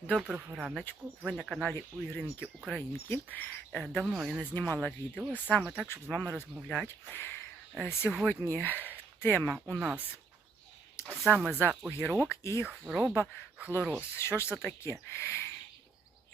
Доброго раночку. Ви на каналі у Іринки Українки. Е, Давно я не знімала відео, саме так, щоб з вами розмовляти. Е, Сьогодні тема у нас саме за огірок і хвороба хлороз. Що ж це таке?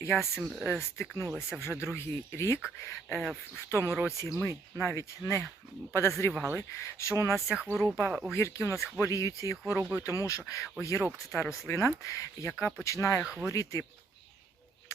Я з цим е, стикнулася вже другий рік. Е, в- тому році ми навіть не подозрівали, що у нас ця хвороба, огірки у нас хворіють цією хворобою, тому що огірок це та рослина, яка починає хворіти.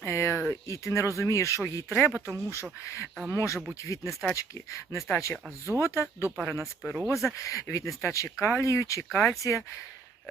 е, І ти не розумієш, що їй треба, тому що може бути від нестачки, нестачі азота до паранаспероза, від нестачі калію чи кальція.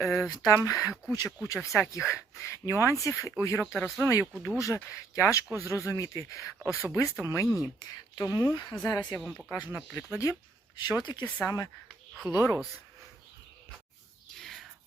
Е, Там куча-куча всяких нюансів. Огірок та рослина, яку дуже тяжко зрозуміти особисто мені. Тому зараз я вам покажу на прикладі, що таке саме хлороз.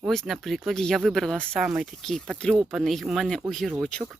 Ось на прикладі я вибрала саме такий потрьопаний у мене огірочок.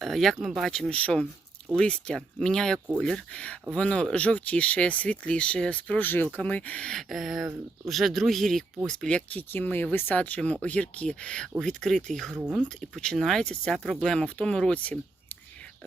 Е, Як ми бачимо, що листя міняє колір, воно жовтіше, світліше, з прожилками. Е, Вже другий рік поспіль, як тільки ми висаджуємо огірки у відкритий ґрунт, і починається ця проблема. В тому році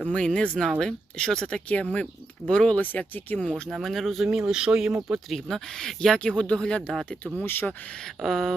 ми не знали, що це таке. Ми боролися як тільки можна. Ми не розуміли, що йому потрібно, як його доглядати, тому що е,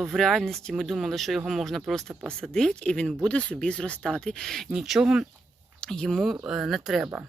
в реальності ми думали, що його можна просто посадити і він буде собі зростати. Нічого йому е, не треба.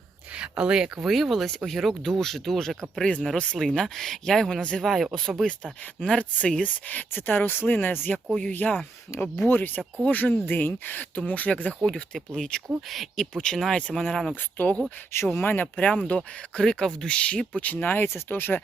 Але як виявилось, огірок дуже-дуже капризна рослина. Я його називаю особисто нарцис. Це та рослина, з якою я борюся кожен день, тому що як заходжу в тепличку і починається в мене ранок з того, що в мене прям до крика в душі починається з того, що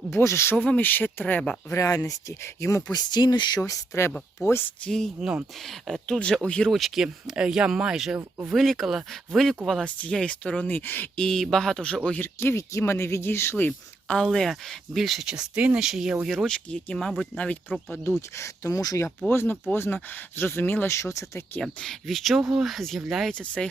Боже, що вам іще треба в реальності? Йому постійно щось треба. Постійно. Е, Тут же огірочки е, я майже вилікала, вилікувала з цієї сторони, і багато вже огірків, які мене відійшли. Але більша частина ще є огірочки, які, мабуть, навіть пропадуть, тому що я поздно-поздно зрозуміла, що це таке. Від чого з'являється цей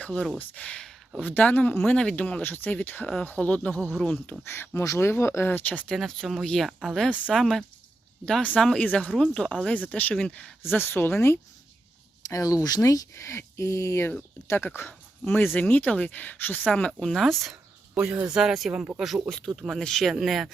хлороз? В даному ми навіть думали, що це від е, холодного ґрунту. Можливо, е, частина в цьому є, але саме, да, саме і за ґрунту, але й за те, що він засолений, е, лужний. І так як ми замітили, що саме у нас. Ось зараз я вам покажу, ось тут у мене ще не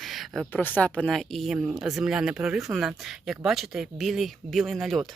просапана і земля не прорифлена. Як бачите, білий, білий нальот.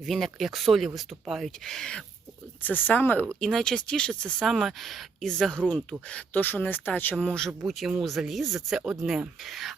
Він як, як солі виступають. Це саме, і найчастіше це саме із-за ґрунту. То, що нестача може бути йому заліза, це одне.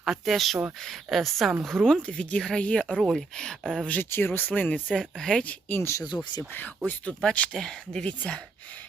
А те, що е, сам ґрунт відіграє роль е, в житті рослини, це геть інше зовсім. Ось тут, бачите, дивіться,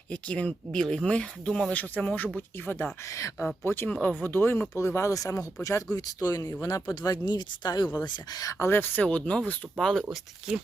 який він білий. Ми думали, що це може бути і вода. Е, Потім водою ми поливали з самого початку відстояною. Вона по два дні відстаювалася, але все одно виступали ось такі,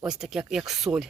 ось так, як, як соль.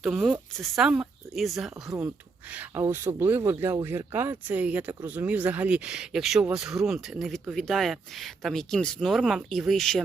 Тому це саме із-за ґрунту. А особливо для огірка, це я так розумію, взагалі, якщо у вас ґрунт не відповідає там якимсь нормам, і ви ще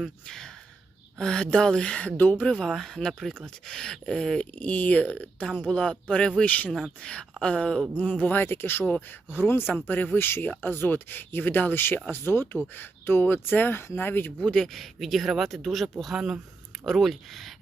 е, дали добрива, наприклад, е, і там була перевищена, е, буває таке, що ґрунт сам перевищує азот, і ви дали ще азоту, то це навіть буде відігравати дуже погану роль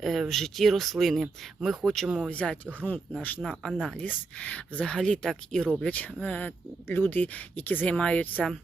е, в житті рослини. Ми хочемо взяти ґрунт наш на аналіз. Взагалі так і роблять е, люди, які займаються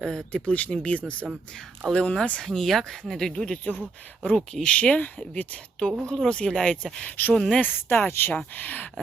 е, тепличним бізнесом. Але у нас ніяк не дійдуть до цього руки. І ще від того з'являється, що нестача,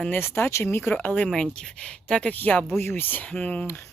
нестача мікроелементів. Так як я боюсь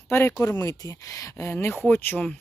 перекормити, не хочу.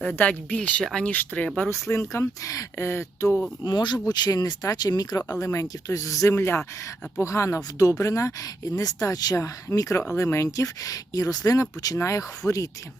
Е, Дати більше, аніж треба рослинкам, е, то може бути ще й нестача мікроелементів. Тобто земля е, погано вдобрена, нестача мікроелементів, і рослина починає хворіти.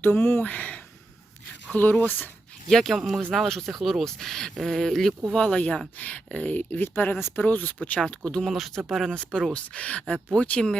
Тому хлороз. Як я, ми знали, що це хлороз? Е, лікувала я е, від перенасперозу спочатку, думала, що це перенаспероз. Е, потім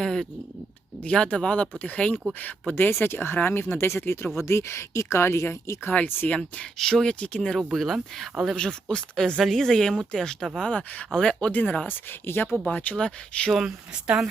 я давала потихеньку по 10 грамів на 10 літрів води і калія, і кальція. Що я тільки не робила, але вже в ост- заліза я йому теж давала, але один раз. І я побачила, що стан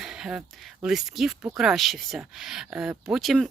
листків покращився. Потім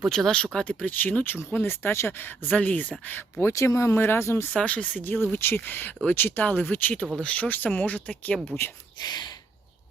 Почала шукати причину, чому нестача заліза. Потім е, ми разом з Сашею сиділи, вичі... читали, вичитували, що ж це може таке бути.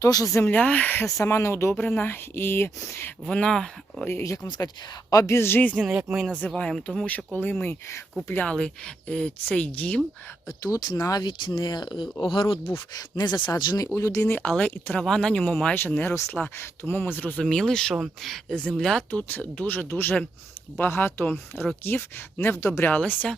Тож земля сама не удобрена і вона, як вам сказати, обезжизнена, як ми її називаємо. Тому що коли ми купляли е, цей дім, тут навіть не е, огород був не засаджений у людини, але і трава на ньому майже не росла. Тому ми зрозуміли, що земля тут дуже-дуже багато років не вдобрялася,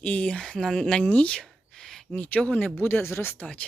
і на, на ній нічого не буде зростати.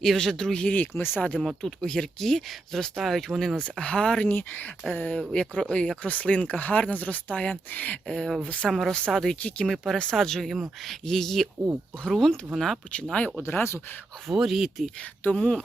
І вже другий рік ми садимо тут огірки, зростають вони у нас гарні, е, як, рослинка гарно зростає е, саме розсадою. Тільки ми пересаджуємо її у ґрунт, вона починає одразу хворіти. Тому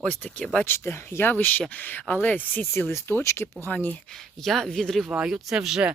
ось таке, бачите, явище. Але всі ці листочки погані я відриваю. Це вже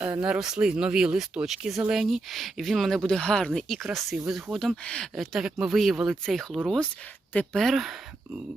е, наросли нові листочки зелені. Він у мене буде гарний і красивий згодом. Е, Так як ми виявили цей хлороз, тепер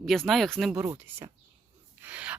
я знаю, як з ним боротися.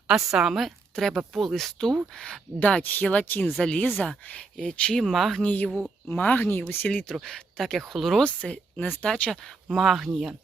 А саме треба по листу дати хелатин заліза е, чи магнієву, магнієву селітру, так як хлороз це нестача магнія.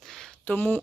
Тому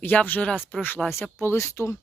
я вже раз пройшлася по листу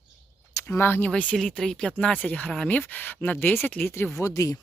магнієва селітра і 15 грамів на 10 літрів води.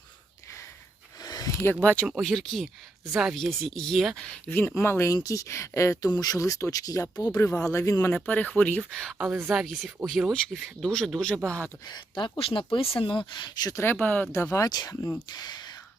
Як бачимо, огірки зав'язі є. Він маленький, е, тому що листочки я пообривала, він мене перехворів, але зав'язів огірочків дуже-дуже багато. Також написано, що треба давати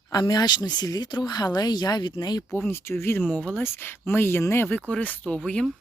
аміачну селітру, але я від неї повністю відмовилась. Ми її не використовуємо.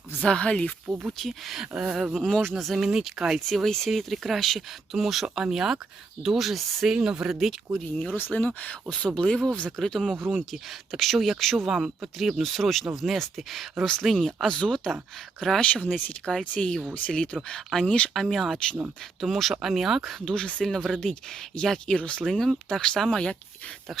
Взагалі в побуті е, можна замінити кальцієвий селітри краще, тому що аміак дуже сильно вредить корінню рослину, особливо в закритому ґрунті. Так що, якщо вам потрібно срочно внести рослині азота, краще внесіть кальцієву селітру, аніж аміачну, тому що аміак дуже сильно вредить як і рослинам, так само, як так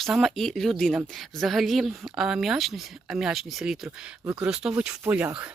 само і людинам. Взагалі аміачну, аміачну селітру використовують в полях.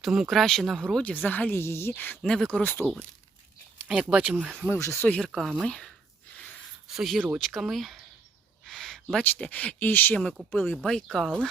Тому краще на городі взагалі її не використовувати. Як бачимо, ми вже з огірками, з огірочками. Бачите? І ще ми купили байкал.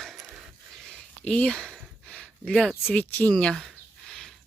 І для цвітіння,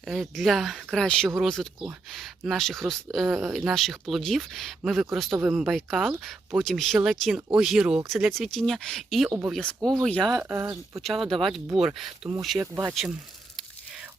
е, для кращого розвитку наших, е, наших плодів ми використовуємо байкал, потім хелатин огірок, це для цвітіння. І обов'язково я е, почала давати бор, тому що, як бачимо,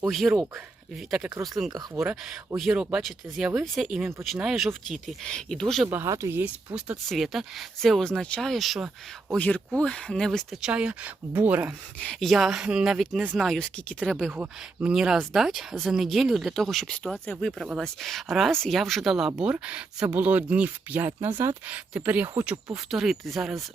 огірок, так як рослинка хвора, огірок, бачите, з'явився і він починає жовтіти. І дуже багато є пустоцвіта. Це означає, що огірку не вистачає бора. Я навіть не знаю, скільки треба його мені раз дати за неділю для того, щоб ситуація виправилась. Раз я вже дала бор, це було днів 5 назад. Тепер я хочу повторити зараз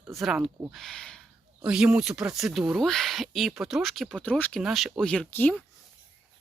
зранку йому цю процедуру, і потрошки-потрошки наші огірки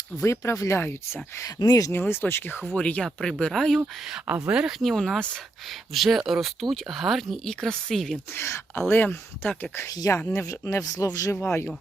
виправляються. Нижні листочки хворі я прибираю, а верхні у нас вже ростуть гарні і красиві. Але так як я не, зловживаю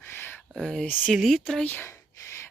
е, сілітрой,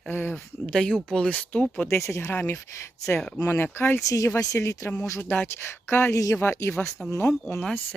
е, даю по листу по 10 грамів. Це в мене кальцієва селітра можу дати, калієва, і в основному у нас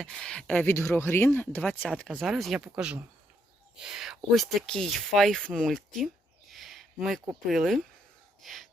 е, від Грогрін 20. Зараз я покажу. Ось такий Five Multi ми купили.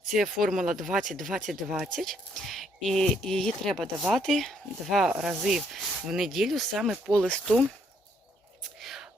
Це формула 20-20-20. І її треба давати два рази в неділю саме по листу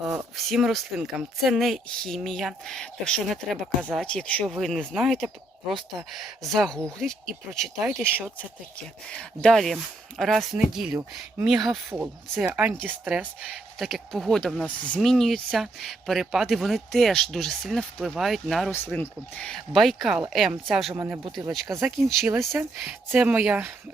е, всім рослинкам. Це не хімія, так що не треба казати. Якщо ви не знаєте, просто загугліть і прочитайте, що це таке. Далі, раз в неділю, мегафол це антистрес. Так як погода в нас змінюється, перепади вони теж дуже сильно впливають на рослинку. Байкал М, ця вже в мене бутилочка закінчилася. Це моя,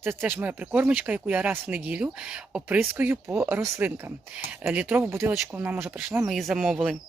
це теж моя прикормочка, яку я раз в неділю оприскую по рослинкам. Літрову бутилочку вона вже прийшла, ми її замовили.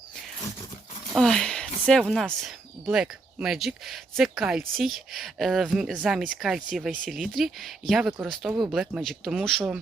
Ой, це в нас Black Magic, це кальцій. Е, Замість кальцієвої селітрі я використовую Black Magic, тому що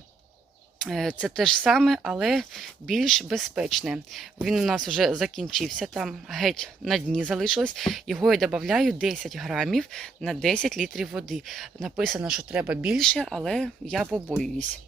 Е, Це те ж саме, але більш безпечне. Він у нас вже закінчився, там геть на дні залишилось. Його я додаю 10 грамів на 10 літрів води. Написано, що треба більше, але я побоююсь,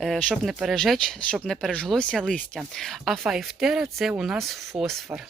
Е, щоб не пережеч, щоб не пережглося листя. А файфтера це у нас фосфор.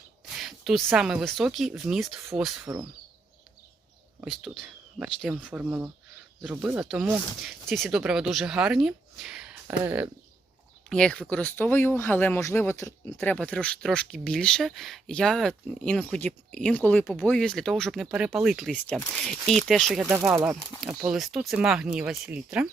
Тут саме високий вміст фосфору. Ось тут. Бачите, я вам формулу зробила. Тому ці всі добрива дуже гарні. Е, Я їх використовую, але можливо треба трошки більше. Я інколи, інколи побоююсь для того, щоб не перепалити листя. І те, що я давала по листу, це магнієва селітра.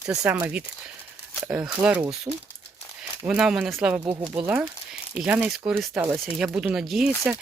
Це саме від е, хлоросу. Вона у мене, слава Богу, була, я нею скористалася. Я буду надіятися,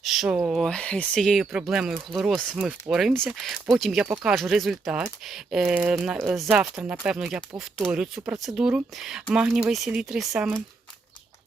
що з цією проблемою хлороз ми впораємося. Потім я покажу результат. Е, Завтра, напевно, я повторю цю процедуру магнієвої селітри саме.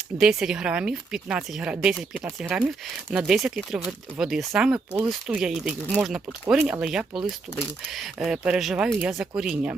10 грамів, 15 гра- 10-15 грамів на 10 літрів води. Саме по листу я їй даю. Можна під корінь, але я по листу даю. Е, Переживаю я за коріння.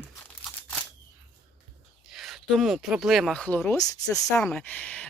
Тому проблема хлороз це саме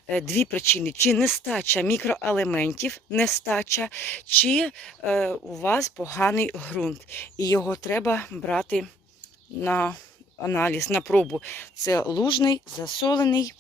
е, дві причини: чи нестача мікроелементів, нестача, чи е, у вас поганий ґрунт, і його треба брати на аналіз, на пробу. Це лужний, засолений.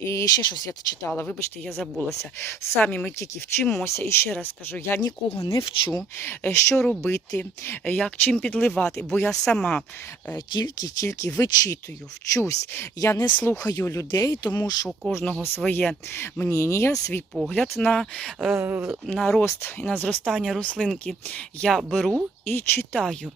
І ще щось я читала, вибачте, я забулася. Самі ми тільки вчимося, і ще раз кажу, я нікого не вчу, е, що робити, е, як чим підливати, бо я сама е, тільки-тільки вичитую, вчусь. Я не слухаю людей, тому що у кожного своє мнення, свій погляд на, е, на рост на зростання рослинки. Я беру і читаю.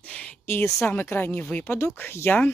І саме крайній випадок я.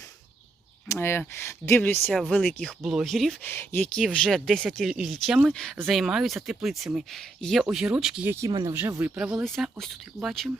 Е, Дивлюся великих блогерів, які вже десятиліттями займаються теплицями. Є огірочки, які в мене вже виправилися. Ось тут, як бачимо.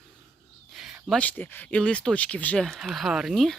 Бачите, і листочки вже гарні,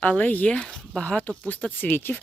але є багато пустоцвітів.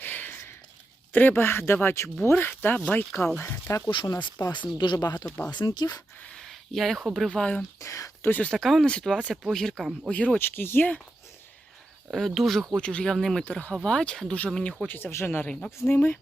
Треба давати бур та байкал. Також у нас пасин, дуже багато пасинків. Я їх обриваю. Тобто ось така у нас ситуація по огіркам. Огірочки є. Е, Дуже хочу я ними торгувати, дуже мені хочеться вже на ринок з ними.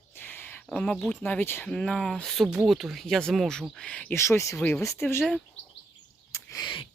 Е, Мабуть, навіть на суботу я зможу і щось вивезти вже.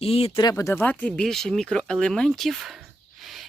І треба давати більше мікроелементів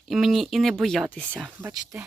і мені і не боятися. Бачите?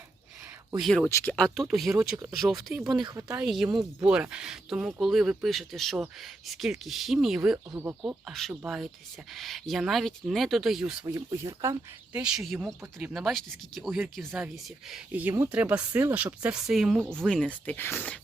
Огірочки. А тут огірочок жовтий, бо не вистачає йому бора. Тому, коли ви пишете, що скільки хімії, ви глибоко ошибаєтеся. Я навіть не додаю своїм огіркам те, що йому потрібно. Бачите, скільки огірків завісів. І йому треба сила, щоб це все йому винести.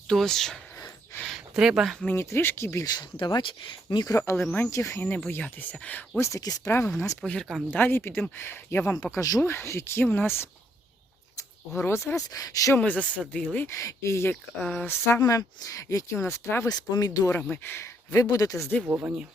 Тож треба мені трішки більше давати мікроелементів і не боятися. Ось такі справи у нас по огіркам. Далі підемо, я вам покажу, які у нас город зараз, що ми засадили, і як, е, саме які у нас справи з помідорами. Ви будете здивовані.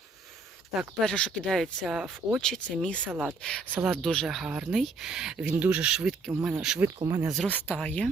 Так, перше, що кидається в очі, це мій салат. Салат дуже гарний, він дуже швидко у мене, швидко у мене зростає.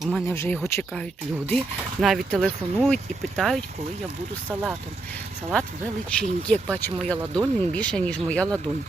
В мене вже його чекають люди. Навіть телефонують і питають, коли я буду салатом. Салат величенький. Як бачимо, моя ладонь, він більше, ніж моя ладонь.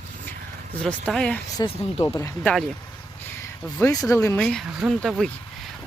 Зростає, все з ним добре. Далі. Висадили ми ґрунтовий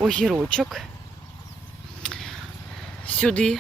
огірочок сюди.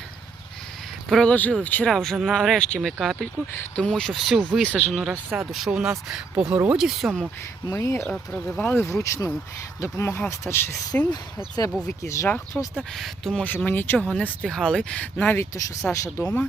Проложили вчора вже нарешті ми капельку, тому що всю висаджену розсаду, що у нас по городі всьому, ми е, проливали вручну. Допомагав старший син. Це був якийсь жах просто, тому що ми нічого не встигали. Навіть те, що Саша вдома.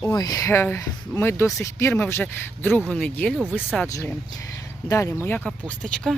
Ой, е, ми до сих пір ми вже другу неділю висаджуємо. Далі моя капусточка.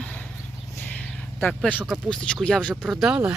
Так, першу капусточку я вже продала,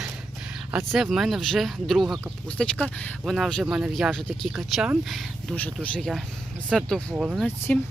а це в мене вже друга капусточка. Вона вже в мене в'яже такий качан. Дуже-дуже я задоволена цим.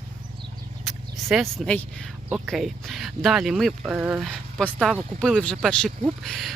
Все з нею окей. Далі ми е, поставили, купили вже перший куб,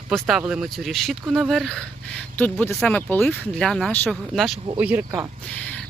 поставили ми цю решітку наверх. Тут буде саме полив для нашого, нашого огірка.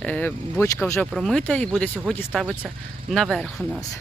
Е, бочка вже промита і буде сьогодні ставитися наверх у нас.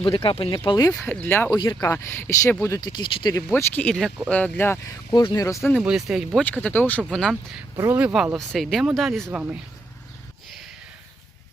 Буде капельний полив для огірка. І ще будуть таких 4 бочки, і для, е, для кожної рослини буде стояти бочка для того, щоб вона проливала все. Йдемо далі з вами.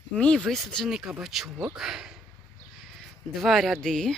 Мій висаджений кабачок. Два ряди,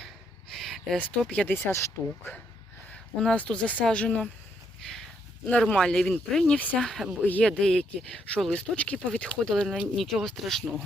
е, 150 штук. у нас тут засаджено. Нормально він прийнявся. Є деякі, що листочки повідходили, нічого страшного.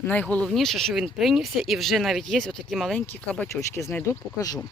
Найголовніше, що він прийнявся, і вже навіть є отакі маленькі кабачочки. Знайду, покажу.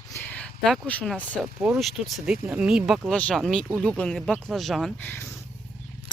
Також у нас поруч тут сидить мій баклажан, мій улюблений баклажан.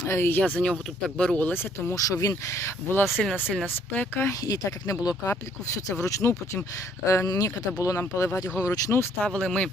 Е, Я за нього тут так боролася, тому що він була сильна-сильна спека, і так як не було капельку, все це вручну. Потім е, ніколи було нам поливати його вручну. Ставили ми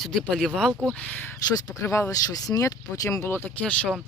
сюди полівалку, щось покривалось, щось ні. Потім було таке, що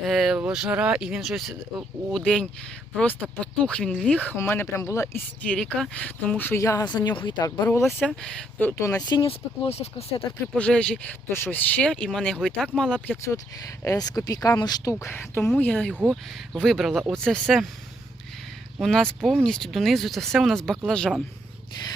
е, жара, і він щось у день просто потух, він ліг. У мене прям була істерика, тому що я за нього і так боролася. То, то насіння спеклося в касетах при пожежі, то щось ще. І в мене його і так мало 500 е, з копійками штук. Тому я його вибрала. Оце все у нас повністю донизу, це все у нас баклажан.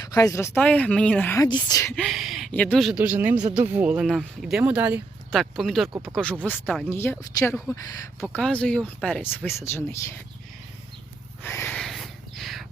Хай зростає, мені на радість. Я дуже-дуже ним задоволена. Йдемо далі. Так, помідорку покажу в останній в чергу. Показую перець висаджений.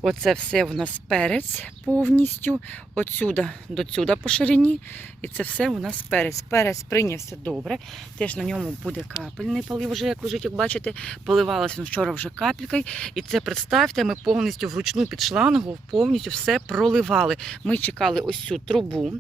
Оце все в нас перець повністю. Отсюда до сюди по ширині. І це все у нас перець. Перець прийнявся добре. Теж на ньому буде капельний полив, вже як лежить, як бачите, поливалася вчора вже капелькою. І це представте, ми повністю вручну під шлангу повністю все проливали. Ми чекали ось цю трубу,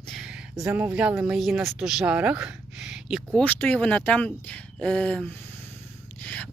замовляли ми її на стожарах, і коштує вона там е,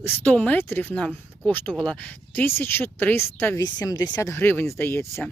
100 метрів нам коштувала 1380 гривень, здається.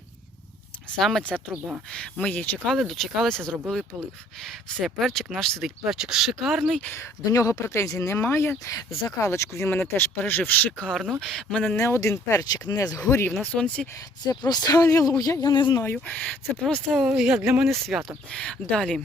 Саме ця труба. Ми її чекали, дочекалися, зробили полив. Все, перчик наш сидить. Перчик шикарний, до нього претензій немає. Закалочку він мене теж пережив шикарно. У мене не один перчик не згорів на сонці. Це просто алілуя, я не знаю. Це просто для мене свято. Далі.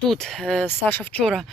Тут е, Саша вчора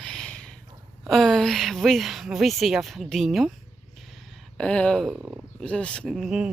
е, ви, висіяв диню. Е,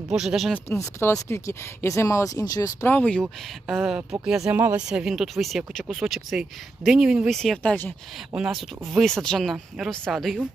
Боже, навіть не спитала, скільки я займалася іншою справою. Е, поки я займалася, він тут висіяв хоча кусочок цей дині він висіяв. Далі у нас тут висаджена розсадою.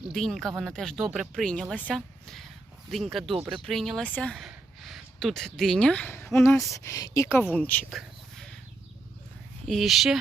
Динька вона теж добре прийнялася. Динька добре прийнялася. Тут диня у нас і кавунчик. І ще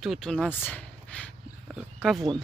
тут у нас кавун.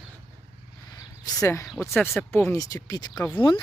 Все, оце все повністю під кавун.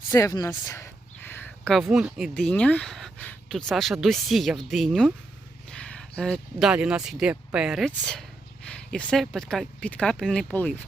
Це в нас кавун і диня. Тут Саша досіяв диню. Е, Далі у нас йде перець і все під капельний полив.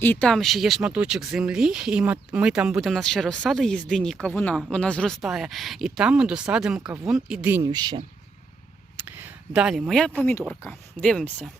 І там ще є шматочок землі, і ми там буде у нас ще розсада є з дині, кавуна, вона зростає. І там ми досадимо кавун і диню ще. Далі, моя помідорка. Дивимося.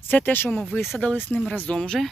Це те, що ми висадили з ним разом вже.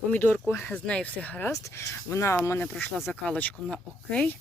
Помідорку, з нею все гаразд. Вона у мене пройшла закалочку на окей.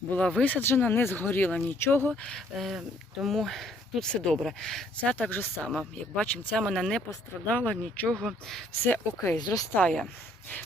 Була висаджена, не згоріла нічого, е, тому тут все добре. Ця так же сама. Як бачимо, ця мене не пострадала, нічого, все окей, зростає.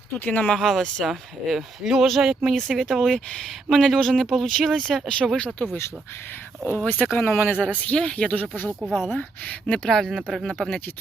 Тут я намагалася е, льожа, як мені советували. У мене льожа не вийшло, що вийшло, то вийшло. Ось така вона у мене зараз є. Я дуже пожалкувала. Неправильно, напев- напевне, ті,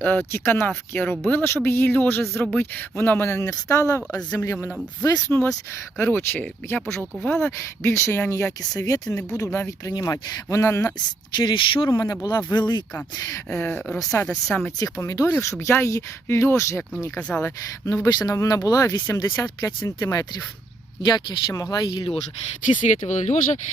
е, ті канавки робила, щоб її льожа зробити. Вона в мене не встала, з землі вона висунулась. Коротше, я пожалкувала. Більше я ніякі совєти не буду навіть приймати. Вона на- с- чересчур у мене була велика е, розсада саме цих помідорів, щоб я її льожа, як мені казали. Ну, вибачте, вона була 85 сантиметрів. Як я ще могла її льожа? Всі советували льожа,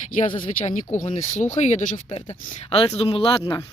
я зазвичай нікого не слухаю, я дуже вперта. Але я думаю, ладно.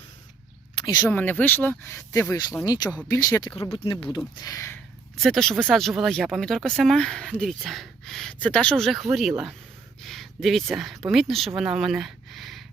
І що в мене вийшло, те вийшло. Нічого, більше я так робити не буду. Це те, що висаджувала я помідорка сама. Дивіться, це та, що вже хворіла. Дивіться, помітно, що вона в мене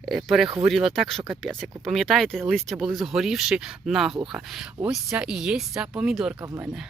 е, перехворіла так, що капець. Як ви пам'ятаєте, листя були згорівши наглухо. Ось ця і є ця помідорка в мене.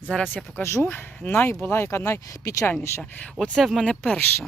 Зараз я покажу. Най була яка найпечальніша. Оце в мене перша.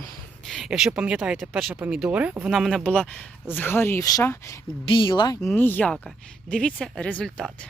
Якщо пам'ятаєте, перша помідора, вона в мене була згорівша, біла, ніяка. Дивіться результат.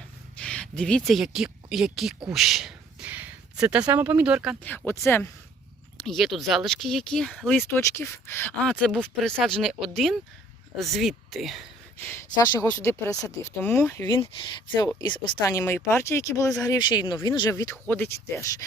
Дивіться, який, який кущ. Це та сама помідорка. Оце є тут залишки, які листочків. А, це був пересаджений один звідти. Саша його сюди пересадив. Тому він це із останньої моєї партії, які були згорівші, ну він вже відходить теж.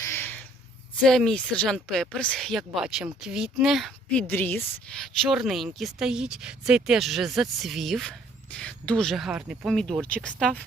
Це мій сержант Пеперс, як бачимо, квітне, підріс, чорненький стоїть. Цей теж вже зацвів. Дуже гарний помідорчик став.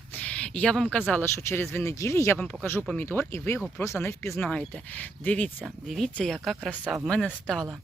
Я вам казала, що через дві неділі я вам покажу помідор, і ви його просто не впізнаєте. Дивіться, дивіться, яка краса в мене стала.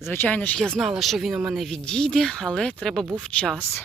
Звичайно ж, я знала, що він у мене відійде, але треба був час.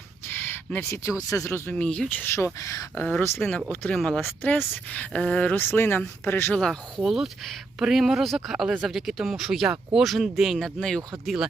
Не всі цього це зрозуміють, що е, рослина отримала стрес, е, рослина пережила холод, приморозок, але завдяки тому, що я кожен день над нею ходила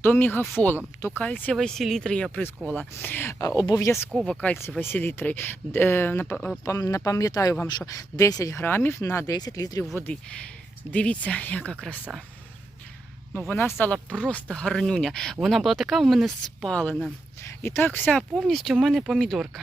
то мігафолом, то кальцієвої селітри я прискувала. Е, Обов'язково кальцієвої селітри. Нап- пам- Напам'ятаю вам, що 10 грамів на 10 літрів води. Дивіться, яка краса. Ну, вона стала просто гарнюня. Вона була така у мене спалена. І так вся повністю в мене помідорка.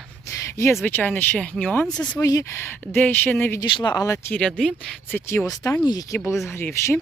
Є, звичайно, ще нюанси свої, де я ще не відійшла, але ті ряди це ті останні, які були згорівші.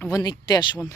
Вони теж вон,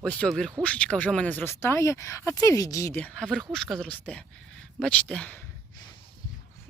ось о, верхушечка вже в мене зростає, а це відійде, а верхушка зросте. Бачите?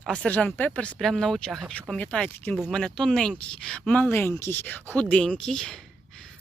А сержант Пеперс прямо на очах. Якщо пам'ятаєте, він був в мене тоненький, маленький, худенький.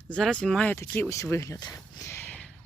Зараз він має такий ось вигляд.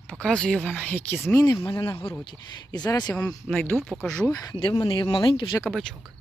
Показую вам, які зміни в мене на городі. І зараз я вам знайду, покажу, де в мене є маленький вже кабачок.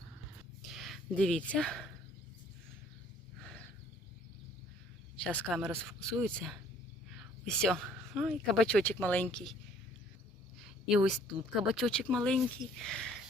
Дивіться. Зараз камера сфокусується. Ось. Ой, кабачочок маленький. І ось тут кабачочок маленький.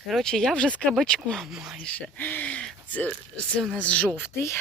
Коротше, я вже з кабачком майже. Це, це у нас жовтий.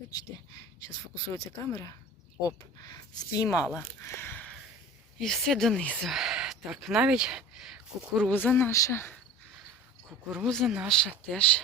Бачите, зараз фокусується камера. Оп, спіймала. І все донизу. Так, навіть кукуруза наша. Кукуруза наша теж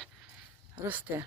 росте.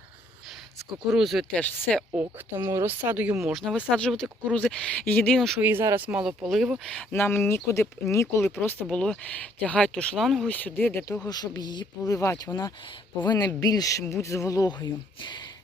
З кукурузою теж все ок, тому розсадою можна висаджувати кукурузи. Єдине, що їй зараз мало поливу, нам нікуди, ніколи просто було тягати ту шлангу сюди для того, щоб її поливати. Вона повинна більш бути з вологою.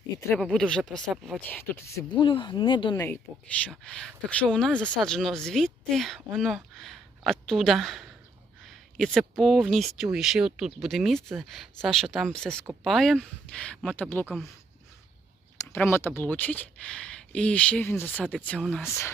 І треба буде вже просапувати тут цибулю, не до неї поки що. Так що у нас засаджено звідти, воно оттуда. І це повністю. І ще отут буде місце. Саша там все скопає, мотоблоком промотоблочить. І ще він засадиться у нас.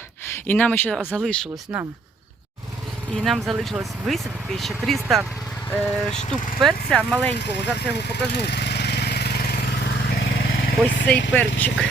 І нам ще залишилось нам. І нам залишилось висадити ще 300 е, штук перця маленького. Зараз я його покажу. Ось цей перчик.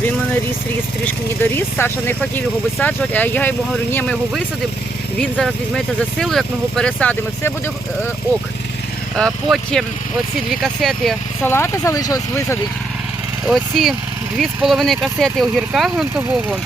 Він мене ріс, ріс, трішки не доріс. Саша не хотів його висаджувати, а я йому говорю, ні, ми його висадимо. Він зараз візьметься за силу, як ми його пересадимо. Все буде е, ок. Е, потім оці дві касети салата залишилось висадити. Оці дві з половиною касети огірка ґрунтового.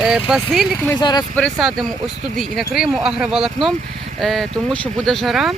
Е, базилік ми зараз пересадимо ось туди і накриємо агроволокном, е, тому що буде жара.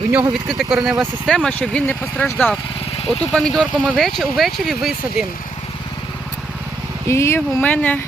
В нього відкрита коренева система, щоб він не постраждав. Оту помідорку ми вечір, увечері висадимо. І у мене,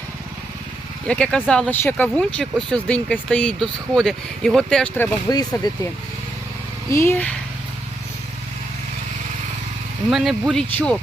як я казала, ще кавунчик, ось з динькою стоїть до сходи. Його теж треба висадити. І в мене бурячок.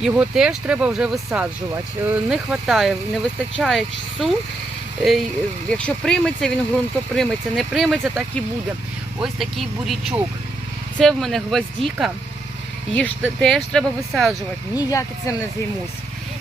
Його теж треба вже висаджувати. Е, Не вистачає, не вистачає часу. Е, Якщо прийметься він ґрунт, то прийметься. Не прийметься, так і буде. Ось такий бурячок. Це в мене гвоздіка. Її ж теж треба висаджувати. Ніяк цим не займусь.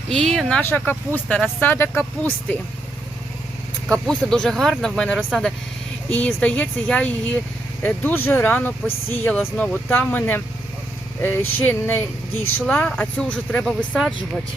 І наша капуста, розсада капусти. Капуста дуже гарна в мене розсада. І здається, я її е, дуже рано посіяла знову. Там в мене е, ще не дійшла, а цю вже треба висаджувати.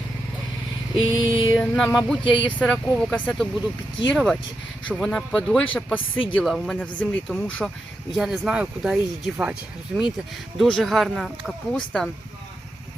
І, мабуть, я її в 40 касету буду пікірувати, щоб вона подольше посиділа у мене в землі, тому що я не знаю, куди її дівати. Розумієте? Дуже гарна капуста,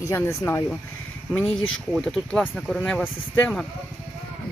я не знаю. Мені її шкода. Тут класна коренева система.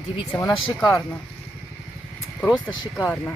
Дивіться, вона шикарна. Просто шикарна.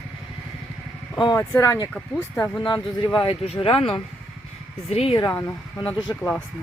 О, це рання капуста, вона дозріває дуже рано, зріє рано, вона дуже класна.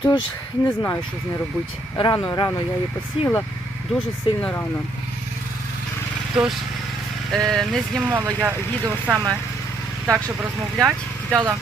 Тож не знаю, що з нею робити. Рано, рано я її посіяла, дуже сильно рано. Тож е, не знімала я відео саме так, щоб розмовляти. Кидала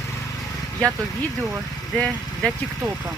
я то відео де для Тіктока.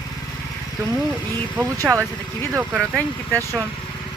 Тому і получалося такі відео коротенькі, те, що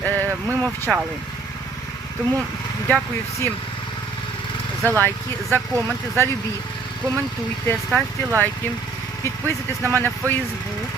е, ми мовчали. Тому дякую всім за лайки, за коменти, за любі. Коментуйте, ставте лайки, підписуйтесь на мене в Фейсбук.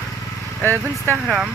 в інстаграм,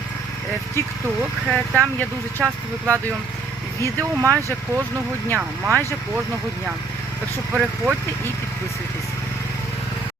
е, в Тікток. Там я дуже часто викладаю відео майже кожного дня. Майже кожного дня. Так що переходьте і підписуйтесь.